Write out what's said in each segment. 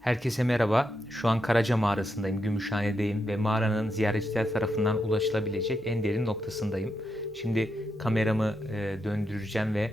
Herkese merhaba. Şu an Karaca Mağarası'ndayım, Gümüşhane'deyim ve mağaranın ziyaretçiler tarafından ulaşılabilecek en derin noktasındayım. Şimdi kameramı e, döndüreceğim ve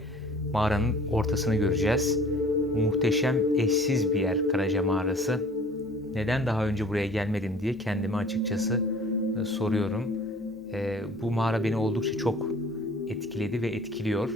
mağaranın ortasını göreceğiz. Muhteşem, eşsiz bir yer Karaca Mağarası. Neden daha önce buraya gelmedim diye kendime açıkçası e, soruyorum. E, bu mağara beni oldukça çok etkiledi ve etkiliyor.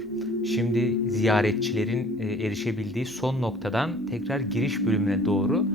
Şimdi ziyaretçilerin e, erişebildiği son noktadan tekrar giriş bölümüne doğru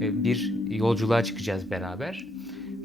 e, bir yolculuğa çıkacağız beraber.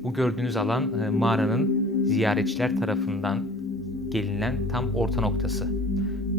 Bu gördüğünüz alan e, mağaranın ziyaretçiler tarafından gelinen tam orta noktası.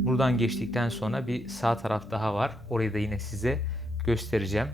Buradan geçtikten sonra bir sağ taraf daha var. Orayı da yine size göstereceğim.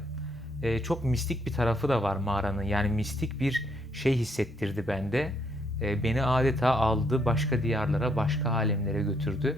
Çok mistik bir tarafı da var mağaranın. Yani mistik bir şey hissettirdi bende. Beni adeta aldı başka diyarlara, başka alemlere götürdü.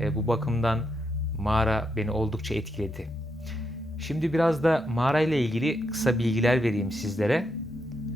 E, bu bakımdan mağara beni oldukça etkiledi. Şimdi biraz da mağara ile ilgili kısa bilgiler vereyim sizlere.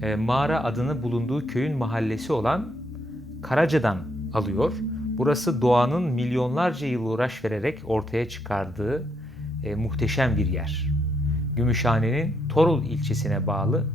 E, mağara adını bulunduğu köyün mahallesi olan Karaca'dan alıyor. Burası doğanın milyonlarca yıl uğraş vererek ortaya çıkardığı e, muhteşem bir yer. Gümüşhane'nin Torul ilçesine bağlı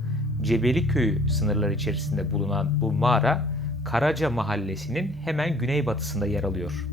Cebeli Köyü sınırları içerisinde bulunan bu mağara Karaca Mahallesi'nin hemen güneybatısında yer alıyor.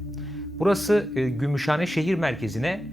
Burası e, Gümüşhane şehir merkezine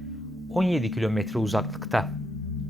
17 kilometre uzaklıkta.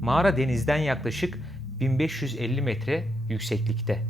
Mağara denizden yaklaşık 1550 metre yükseklikte.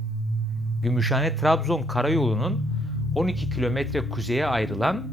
Gümüşhane Trabzon karayolunun 12 kilometre kuzeye ayrılan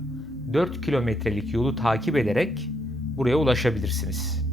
4 kilometrelik yolu takip ederek buraya ulaşabilirsiniz.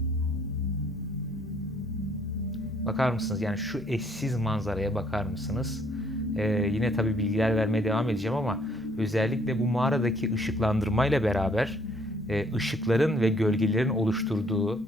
Bakar mısınız? Yani şu eşsiz manzaraya bakar mısınız? Ee, yine tabii bilgiler vermeye devam edeceğim ama özellikle bu mağaradaki ışıklandırmayla beraber e, ışıkların ve gölgelerin oluşturduğu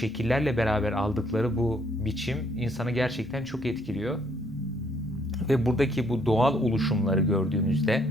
şekillerle beraber aldıkları bu biçim insanı gerçekten çok etkiliyor. Ve buradaki bu doğal oluşumları gördüğünüzde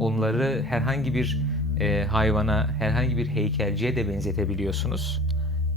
onları herhangi bir e, hayvana, herhangi bir heykelciye de benzetebiliyorsunuz.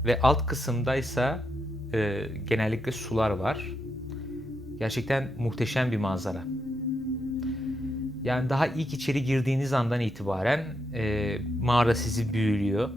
Ve alt kısımdaysa e, genellikle sular var. Gerçekten muhteşem bir manzara. Yani daha ilk içeri girdiğiniz andan itibaren e, mağara sizi büyülüyor.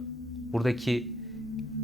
Buradaki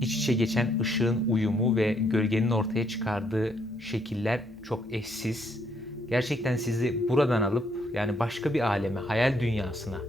iç içe geçen ışığın uyumu ve gölgenin ortaya çıkardığı şekiller çok eşsiz. Gerçekten sizi buradan alıp yani başka bir aleme, hayal dünyasına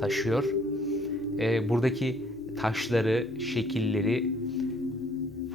taşıyor. E, buradaki taşları, şekilleri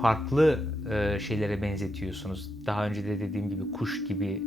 farklı e, şeylere benzetiyorsunuz. Daha önce de dediğim gibi kuş gibi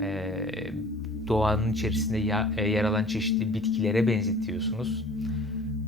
e, doğanın içerisinde e, yer alan çeşitli bitkilere benzetiyorsunuz.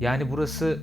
Yani burası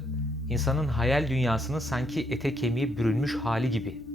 insanın hayal dünyasının sanki ete kemiğe bürünmüş hali gibi.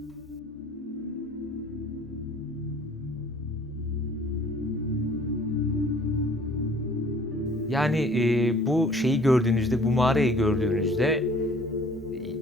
Yani e, bu şeyi gördüğünüzde, bu mağarayı gördüğünüzde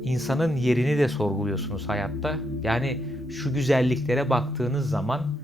insanın yerini de sorguluyorsunuz hayatta. Yani şu güzelliklere baktığınız zaman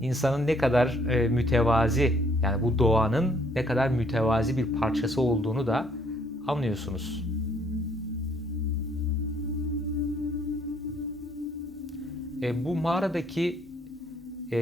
insanın ne kadar e, mütevazi yani bu doğanın ne kadar mütevazi bir parçası olduğunu da anlıyorsunuz. E, bu mağaradaki e,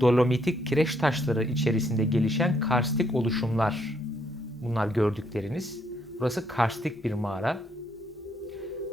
dolomitik kireç taşları içerisinde gelişen karstik oluşumlar bunlar gördükleriniz. Burası karstik bir mağara.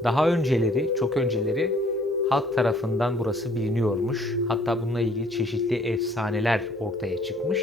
Daha önceleri, çok önceleri halk tarafından burası biliniyormuş. Hatta bununla ilgili çeşitli efsaneler ortaya çıkmış.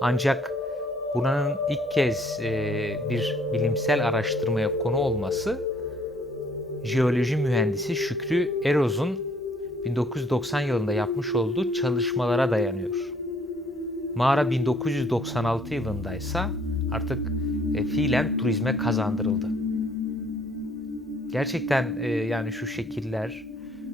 Ancak buranın ilk kez e, bir bilimsel araştırmaya konu olması jeoloji mühendisi Şükrü Eroz'un 1990 yılında yapmış olduğu çalışmalara dayanıyor. Mağara 1996 yılındaysa artık e, fiilen turizme kazandırıldı. Gerçekten e, yani şu şekiller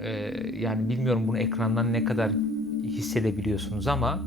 e, yani bilmiyorum bunu ekrandan ne kadar hissedebiliyorsunuz ama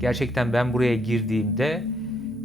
gerçekten ben buraya girdiğimde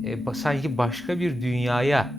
e, sanki başka bir dünyaya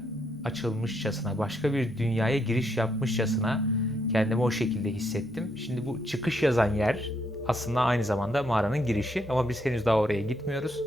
açılmışçasına, başka bir dünyaya giriş yapmışçasına kendimi o şekilde hissettim. Şimdi bu çıkış yazan yer aslında aynı zamanda mağaranın girişi ama biz henüz daha oraya gitmiyoruz.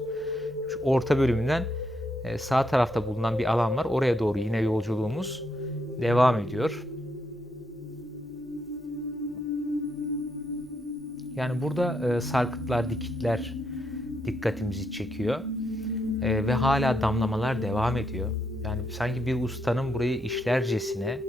Şu orta bölümünden e, sağ tarafta bulunan bir alan var. Oraya doğru yine yolculuğumuz devam ediyor. Yani burada e, sarkıtlar, dikitler dikkatimizi çekiyor. E, ve hala damlamalar devam ediyor. Yani sanki bir ustanın burayı işlercesine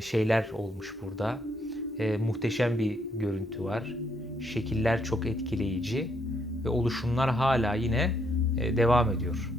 şeyler olmuş burada. e, muhteşem bir görüntü var. Şekiller çok etkileyici ve oluşumlar hala yine e, devam ediyor.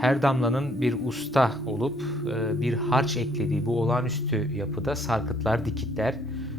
Her damlanın bir usta olup e, bir harç eklediği bu olağanüstü yapıda sarkıtlar, dikitler,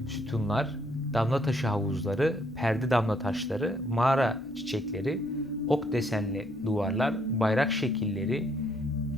sütunlar, damla taşı havuzları, perde damla taşları, mağara çiçekleri, ok desenli duvarlar, bayrak şekilleri,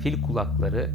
fil kulakları,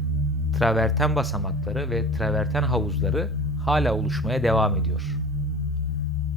traverten basamakları ve traverten havuzları hala oluşmaya devam ediyor.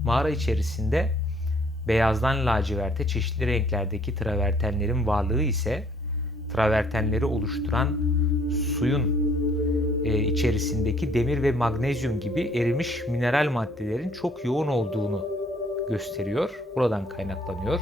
Mağara içerisinde beyazdan laciverte çeşitli renklerdeki travertenlerin varlığı ise travertenleri oluşturan suyun e, içerisindeki demir ve magnezyum gibi erimiş mineral maddelerin çok yoğun olduğunu gösteriyor. Buradan kaynaklanıyor.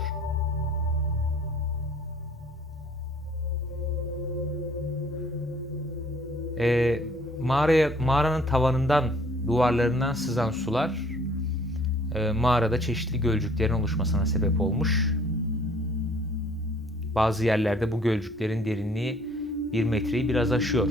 E, mağaraya mağaranın tavanından, duvarlarından sızan sular e, mağarada çeşitli gölcüklerin oluşmasına sebep olmuş. Bazı yerlerde bu gölcüklerin derinliği 1 metreyi biraz aşıyor.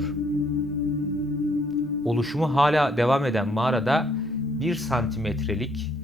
Oluşumu hala devam eden mağarada 1 santimetrelik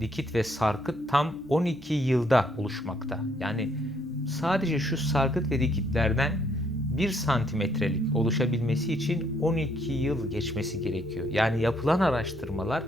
dikit ve sarkıt tam 12 yılda oluşmakta. Yani sadece şu sarkıt ve dikitlerden 1 santimetrelik oluşabilmesi için 12 yıl geçmesi gerekiyor. Yani yapılan araştırmalar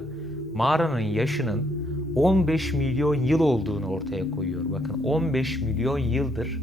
mağaranın yaşının 15 milyon yıl olduğunu ortaya koyuyor. Bakın 15 milyon yıldır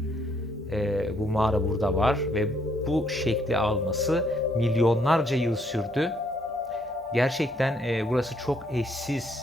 e, bu mağara burada var ve bu şekli alması milyonlarca yıl sürdü. Gerçekten e, burası çok eşsiz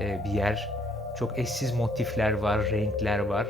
e, bir yer. Çok eşsiz motifler var, renkler var.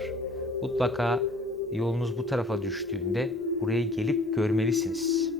Mutlaka yolunuz bu tarafa düştüğünde buraya gelip görmelisiniz.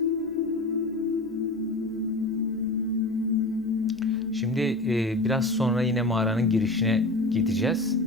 Şimdi e, biraz sonra yine mağaranın girişine gideceğiz.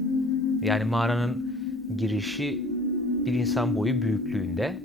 Yani mağaranın girişi bir insan boyu büyüklüğünde.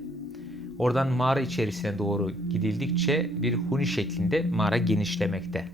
Oradan mağara içerisine doğru gidildikçe bir huni şeklinde mağara genişlemekte.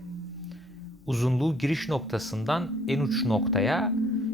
Uzunluğu giriş noktasından en uç noktaya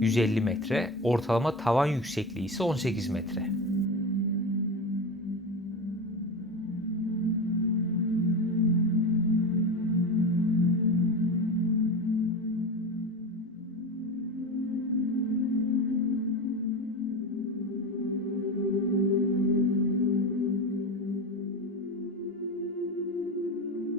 150 metre, ortalama tavan yüksekliği ise 18 metre.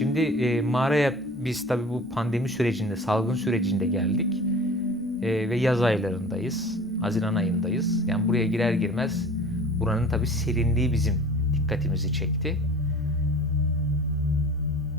Şimdi e, mağaraya biz tabi bu pandemi sürecinde, salgın sürecinde geldik e, ve yaz aylarındayız, Haziran ayındayız. Yani buraya girer girmez buranın tabi serinliği bizim dikkatimizi çekti.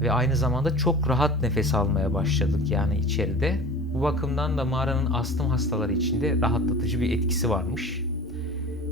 Ve aynı zamanda çok rahat nefes almaya başladık yani içeride. Bu bakımdan da mağaranın astım hastaları içinde rahatlatıcı bir etkisi varmış.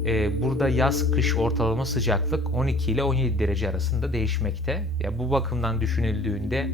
Ee, burada yaz kış ortalama sıcaklık 12 ile 17 derece arasında değişmekte. Ya bu bakımdan düşünüldüğünde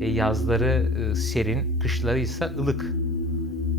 e, yazları e, serin, kışları ise ılık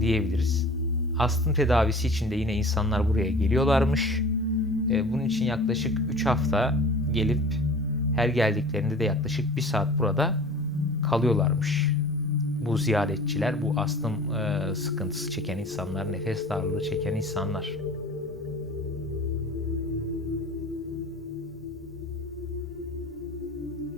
diyebiliriz. Astım tedavisi için de yine insanlar buraya geliyorlarmış. E, bunun için yaklaşık 3 hafta gelip her geldiklerinde de yaklaşık 1 saat burada kalıyorlarmış. Bu ziyaretçiler, bu astım sıkıntısı çeken insanlar, nefes darlığı çeken insanlar.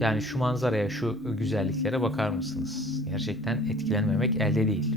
Yani şu manzaraya, şu güzelliklere bakar mısınız? Gerçekten etkilenmemek elde değil.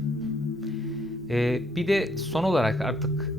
Ee, bir de son olarak artık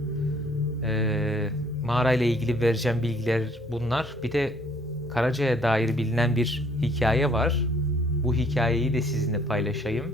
e, mağara ile ilgili vereceğim bilgiler bunlar. Bir de Karaca'ya dair bilinen bir hikaye var. Bu hikayeyi de sizinle paylaşayım.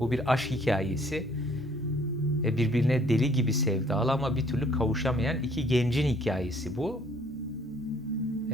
Bu bir aşk hikayesi. E, birbirine deli gibi sevdalı ama bir türlü kavuşamayan iki gencin hikayesi bu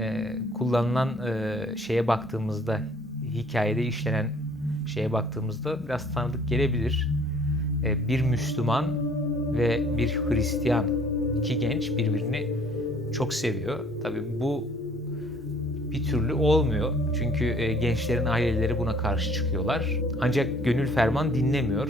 e, kullanılan e, şeye baktığımızda hikayede işlenen şeye baktığımızda biraz tanıdık gelebilir. E, bir Müslüman ve bir Hristiyan iki genç birbirini çok seviyor. Tabi bu bir türlü olmuyor. Çünkü e, gençlerin aileleri buna karşı çıkıyorlar. Ancak gönül ferman dinlemiyor.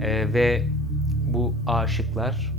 E, ve bu aşıklar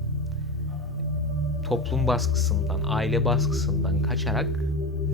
toplum baskısından, aile baskısından kaçarak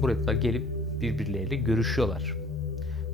buraya gelip birbirleriyle görüşüyorlar.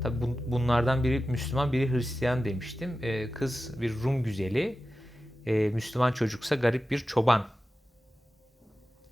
Tabi bunlardan biri Müslüman, biri Hristiyan demiştim. Ee, kız bir Rum güzeli, ee, Müslüman çocuksa garip bir çoban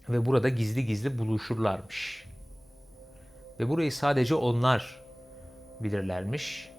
ve burada gizli gizli buluşurlarmış. Ve burayı sadece onlar bilirlermiş.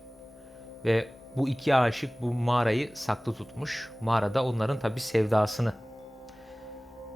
Ve bu iki aşık bu mağarayı saklı tutmuş. Mağarada onların tabi sevdasını.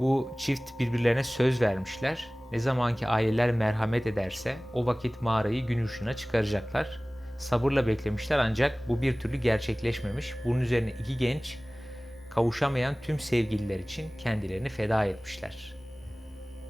Bu çift birbirlerine söz vermişler. Ne zamanki aileler merhamet ederse o vakit mağarayı gün ışığına çıkaracaklar. Sabırla beklemişler ancak bu bir türlü gerçekleşmemiş. Bunun üzerine iki genç kavuşamayan tüm sevgililer için kendilerini feda etmişler.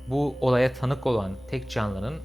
Bu olaya tanık olan tek canlının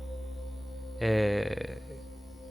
ee,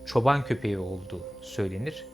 çoban köpeği olduğu söylenir.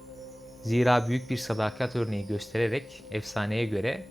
Zira büyük bir sadakat örneği göstererek efsaneye göre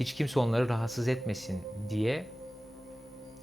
hiç kimse onları rahatsız etmesin diye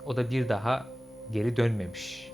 o da bir daha geri dönmemiş.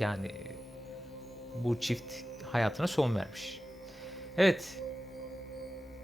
Yani bu çift hayatına son vermiş. Evet,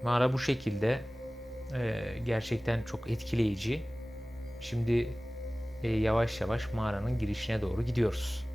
mağara bu şekilde e, gerçekten çok etkileyici. Şimdi e, yavaş yavaş mağaranın girişine doğru gidiyoruz.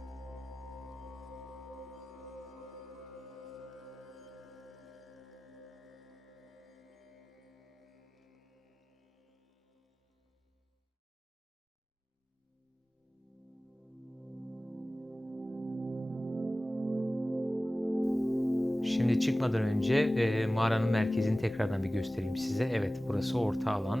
Şimdi çıkmadan önce e, mağaranın merkezini tekrardan bir göstereyim size. Evet burası orta alan.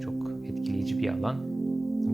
Çok etkileyici bir alan.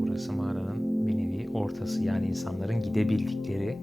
Burası mağaranın bir nevi ortası. Yani insanların gidebildikleri,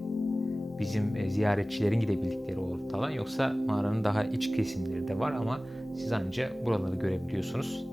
bizim e, ziyaretçilerin gidebildikleri orta alan. Yoksa mağaranın daha iç kesimleri de var ama siz ancak buraları görebiliyorsunuz.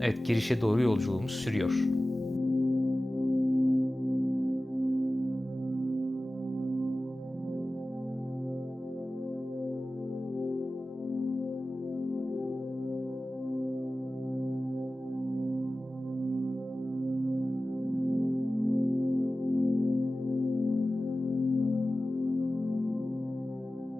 Evet girişe doğru yolculuğumuz sürüyor.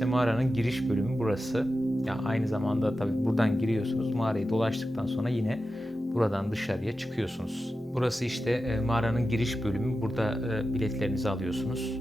İşte mağaranın giriş bölümü burası. Ya aynı zamanda tabii buradan giriyorsunuz. Mağarayı dolaştıktan sonra yine buradan dışarıya çıkıyorsunuz. Burası işte e, mağaranın giriş bölümü. Burada e, biletlerinizi alıyorsunuz.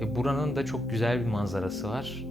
Ve buranın da çok güzel bir manzarası var.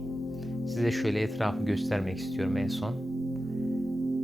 Size şöyle etrafı göstermek istiyorum en son.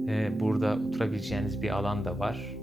E, Burada oturabileceğiniz bir alan da var.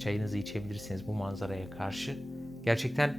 Çayınızı içebilirsiniz bu manzaraya karşı. Gerçekten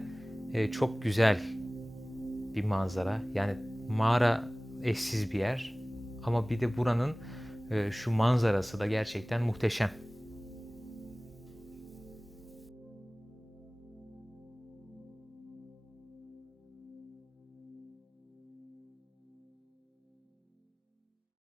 e, çok güzel bir manzara. Yani mağara eşsiz bir yer. Ama bir de buranın e, şu manzarası da gerçekten muhteşem.